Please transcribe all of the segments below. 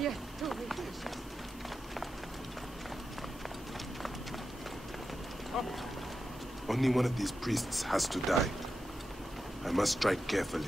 Yes, totally. Only one of these priests has to die. I must strike carefully.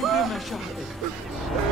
Right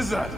lizard.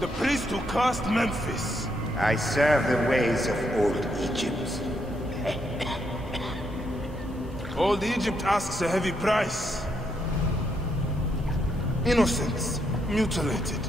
The priest who cursed Memphis. I serve the ways of old Egypt. Old Egypt asks a heavy price. Innocents, mutilated.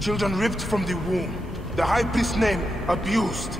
Children ripped from the womb. The high priest's name abused.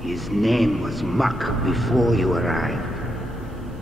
His name was Muck before you arrived.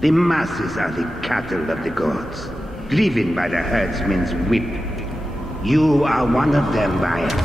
The masses are the cattle of the gods, driven by the herdsman's whip. You are one of them, Bayek.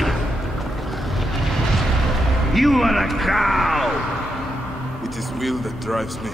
You are a cow! It is will that drives me.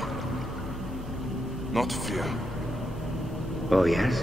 Not fear. Oh, yes?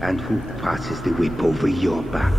And who passes the whip over your back?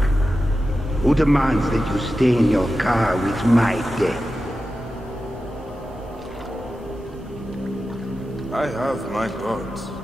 Who demands that you stay in your car with my death? I have my gods.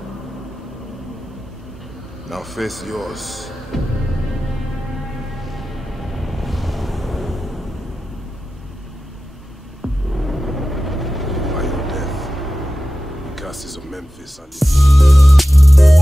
Now face yours. By your death, the curses of Memphis are...